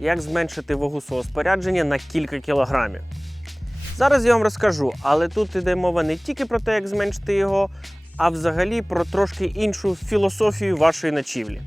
як зменшити вагу свого спорядження на кілька кілограмів. Зараз я вам розкажу, але тут іде мова не тільки про те, як зменшити його, а взагалі про трошки іншу філософію вашої ночівлі.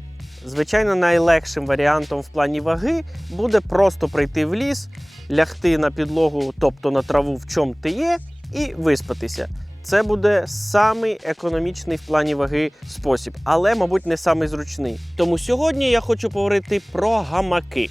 Звичайно, найлегшим варіантом в плані ваги буде просто прийти в ліс, лягти на підлогу, тобто на траву, в чому ти є, і виспатися. Це буде самий економічний в плані ваги спосіб, але, мабуть, не самий зручний. Тому сьогодні я хочу поговорити про гамаки.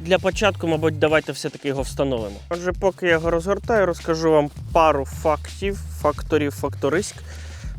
Для початку, мабуть, давайте все-таки його встановимо. Отже, поки я його розгортаю, розкажу вам пару фактів, факторів, факториськ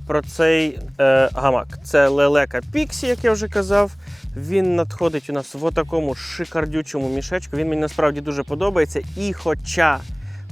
про цей е, гамак. Це лелека Піксі, як я вже казав. Він надходить у нас в такому шикардючому мішечку. Він мені насправді дуже подобається. І хоча,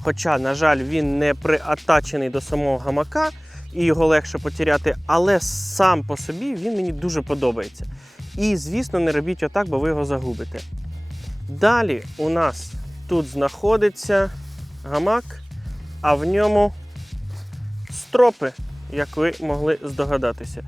хоча, на жаль, він не приатачений до самого гамака, і його легше потеряти, але сам по собі він мені дуже подобається. І, звісно, не робіть отак, бо ви його загубите. Далі у нас тут знаходиться гамак, а в ньому стропи, як ви могли здогадатися.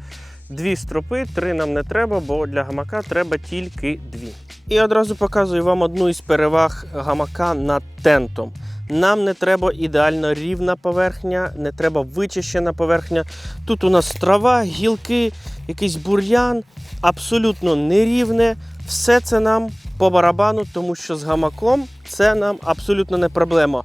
Дві стропи, три нам не треба, бо для гамака треба тільки дві. І одразу показую вам одну із переваг гамака над тентом. Нам не треба ідеально рівна поверхня, не треба вичищена поверхня. Тут у нас трава, гілки, якийсь бур'ян, абсолютно нерівне. Все це нам по барабану, тому що з гамаком це нам абсолютно не проблема.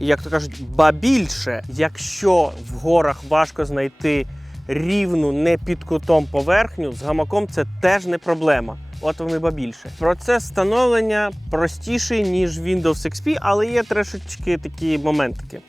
Як то кажуть, ба більше, якщо в горах важко знайти рівну, не під кутом поверхню, з гамаком це теж не проблема. От і ба більше. Процес встановлення простіший, ніж Windows XP, але є трошечки такі моментики.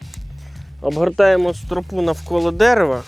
Обгортаємо стропу навколо дерева,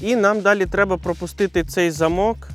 і нам далі треба пропустити цей замок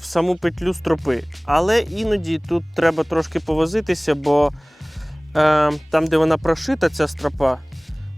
в саму петлю стропи. Але іноді тут треба трошки повозитися, бо е, там, де вона прошита, ця стропа,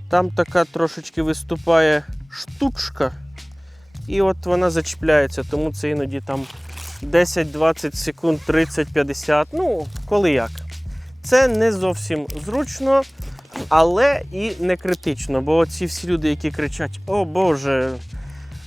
там така трошечки виступає штучка, і от вона зачіпляється, тому це іноді там 10-20 секунд, 30-50, ну, коли як. Це не зовсім зручно, але і не критично. Бо ці всі люди, які кричать: О Боже,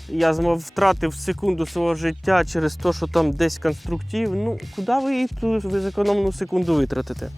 я втратив секунду свого життя через те, що там десь конструктив. Ну, куди ви її ту ви зекономлену секунду витратите?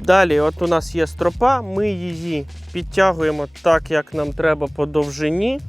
Далі, от у нас є стропа, ми її підтягуємо так, як нам треба по довжині.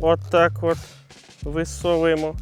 От так от висовуємо.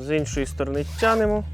З іншої сторони тянемо.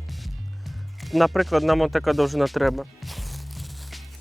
Наприклад, нам от така довжина треба.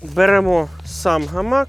Беремо сам гамак.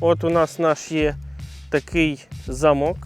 От у нас наш є такий замок.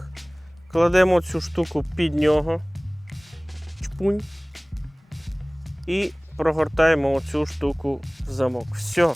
Кладемо цю штуку під нього. Чпунь. І прогортаємо оцю штуку в замок. Все.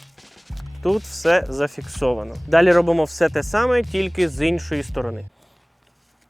Тут все зафіксовано. Далі робимо все те саме, тільки з іншої сторони.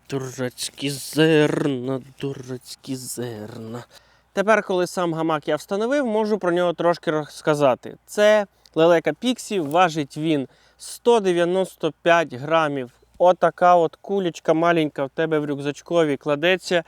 Дурацькі зерна, дурацькі зерна. Тепер, коли сам гамак я встановив, можу про нього трошки розказати. Це лелека Піксі, важить він 195 грамів. Отака от кулечка маленька в тебе в рюкзачкові кладеться,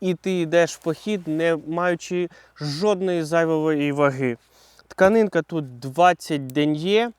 і ти йдеш в похід, не маючи жодної зайвої ваги. Тканинка тут 20 ден'є.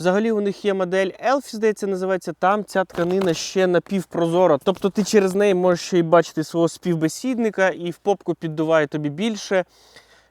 Взагалі у них є модель Elfie, здається, називається. Там ця тканина ще напівпрозора. Тобто ти через неї можеш ще й бачити свого співбесідника, і в попку піддуває тобі більше.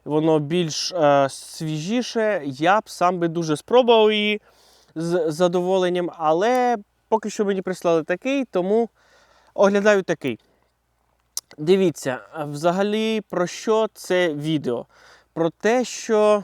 Воно більш е, свіжіше. Я б сам би дуже спробував її з задоволенням, але поки що мені прислали такий, тому оглядаю такий. Дивіться, взагалі про що це відео? Про те, що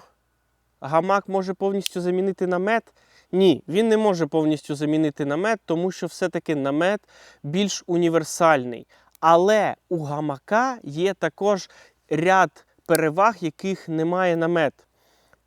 гамак може повністю замінити намет. Ні, він не може повністю замінити намет, тому що все-таки намет більш універсальний. Але у гамака є також ряд переваг, яких немає намет.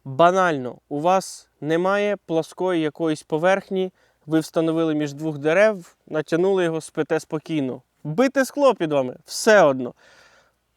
Банально, у вас немає плоскої якоїсь поверхні, ви встановили між двох дерев, натягнули його, спите спокійно. Бите скло під вами, все одно.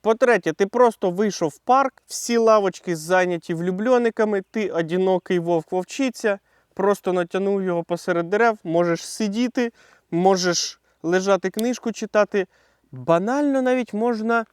По-третє, ти просто вийшов в парк, всі лавочки зайняті влюбленниками, ти одинокий вовк вовчиця, просто натягнув його посеред дерев, можеш сидіти, можеш лежати книжку читати. Банально навіть можна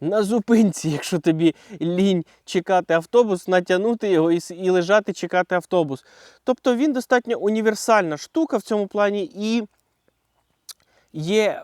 на зупинці, якщо тобі лінь чекати автобус, натягнути його і, і лежати чекати автобус. Тобто він достатньо універсальна штука в цьому плані і є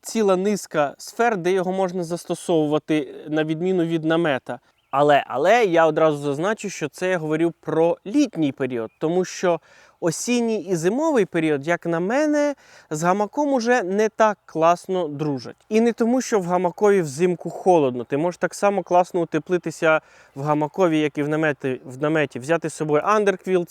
ціла низка сфер, де його можна застосовувати на відміну від намета. Але, але я одразу зазначу, що це я говорю про літній період, тому що осінній і зимовий період, як на мене, з гамаком уже не так класно дружать. І не тому, що в гамакові взимку холодно. Ти можеш так само класно утеплитися в гамакові, як і в наметі, в наметі. взяти з собою андерквілт,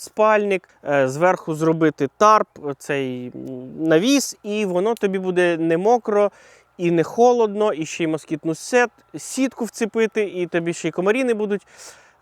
спальник, е, зверху зробити тарп, цей навіс, і воно тобі буде не мокро. І не холодно, і ще й москітну сет, сітку вцепити, і тобі ще й комарі не будуть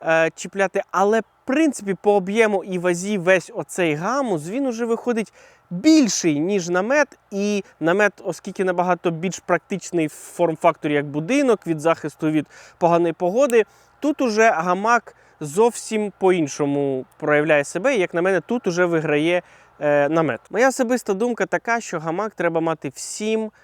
е, чіпляти. Але, в принципі, по об'єму і вазі весь оцей гамус він уже виходить більший, ніж намет. І намет, оскільки набагато більш практичний в форм-факторі як будинок від захисту від поганої погоди, тут уже гамак зовсім по-іншому проявляє себе. І, як на мене, тут уже виграє намет. Моя особиста думка така, що гамак треба мати всім,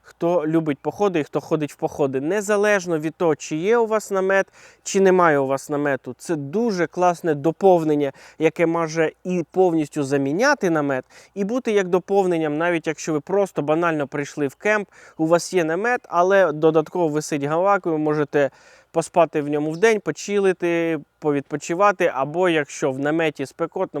хто любить походи і хто ходить в походи, незалежно від того, чи є у вас намет, чи немає у вас намету. Це дуже класне доповнення, яке може і повністю заміняти намет, і бути як доповненням, навіть якщо ви просто банально прийшли в кемп, у вас є намет, але додатково висить гамак, ви можете поспати в ньому вдень, почилити, повідпочивати, або якщо в наметі спекотно,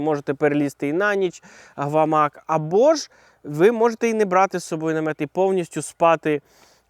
можете перелізти і на ніч гамак, або ж ви можете і не брати з собою намет і повністю спати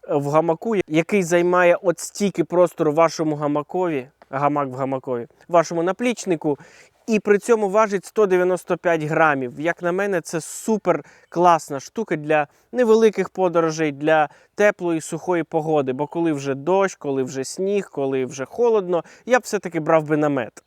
в гамаку, який займає от стільки простору вашому гамакові, гамак в гамакові, вашому наплічнику, і при цьому важить 195 грамів. Як на мене, це супер класна штука для невеликих подорожей, для теплої сухої погоди. Бо коли вже дощ, коли вже сніг, коли вже холодно, я б все-таки брав би намет.